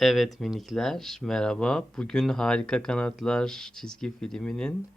Evet minikler, merhaba. Bugün Harika Kanatlar çizgi filminin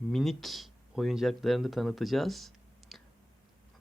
minik oyuncaklarını tanıtacağız.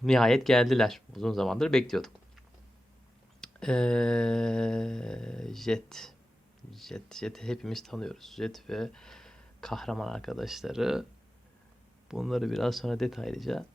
Nihayet geldiler. Uzun zamandır bekliyorduk. Ee, Jet. Jet. Jet'i hepimiz tanıyoruz. Jet ve kahraman arkadaşları. Bunları biraz sonra detaylıca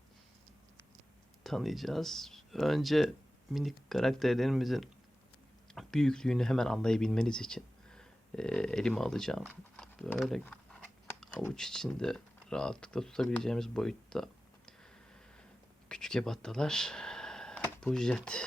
tanıyacağız. Önce minik karakterlerimizin büyüklüğünü hemen anlayabilmeniz için e, elime alacağım. Böyle avuç içinde rahatlıkla tutabileceğimiz boyutta küçük ebattalar. Bu jet.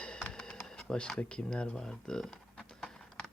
Başka kimler vardı?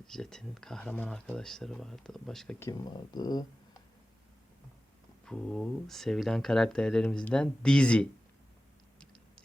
Jet'in kahraman arkadaşları vardı. Başka kim vardı? Bu sevilen karakterlerimizden Dizzy.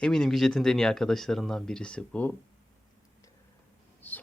Eminim ki Jet'in en iyi arkadaşlarından birisi bu.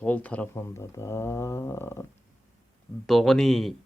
Sol tarafında da Donnie.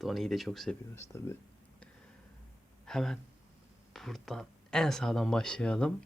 Donnie'yi de çok seviyoruz tabi. Hemen buradan en sağdan başlayalım.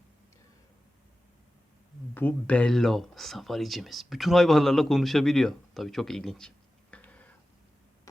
Bu Bello safaricimiz. Bütün hayvanlarla konuşabiliyor. Tabii çok ilginç.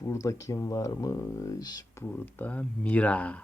Burada kim varmış? Burada Mira.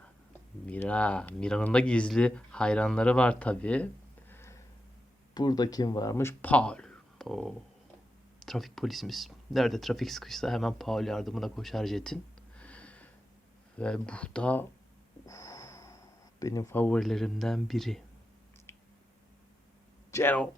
Mira. Mira'nın da gizli hayranları var tabii. Burada kim varmış? Paul. Oo. Trafik polisimiz. Nerede trafik sıkışsa hemen Paul yardımına koşar Jet'in. Ve burada uf, benim favorilerimden biri. Jero.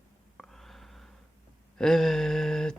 Evet.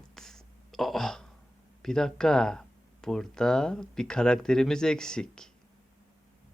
Aa, bir dakika. Burada bir karakterimiz eksik.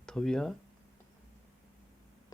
Tabii ya.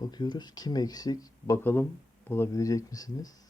Bakıyoruz kim eksik? Bakalım bulabilecek misiniz?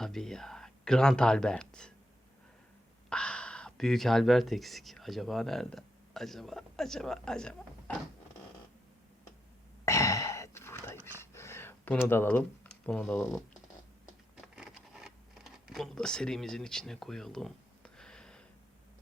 Tabii ya. Grant Albert. Ah, Büyük Albert eksik. Acaba nerede? Acaba, acaba, acaba. Evet, buradaymış. Bunu da alalım. Bunu da alalım. Bunu da serimizin içine koyalım.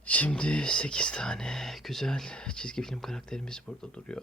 Şimdi 8 tane güzel çizgi film karakterimiz burada duruyor.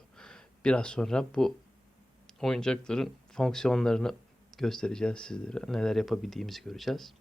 Biraz sonra bu oyuncakların fonksiyonlarını göstereceğiz sizlere. Neler yapabildiğimizi göreceğiz.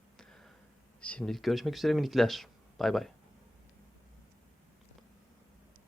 Şimdilik görüşmek üzere minikler. Bay bay.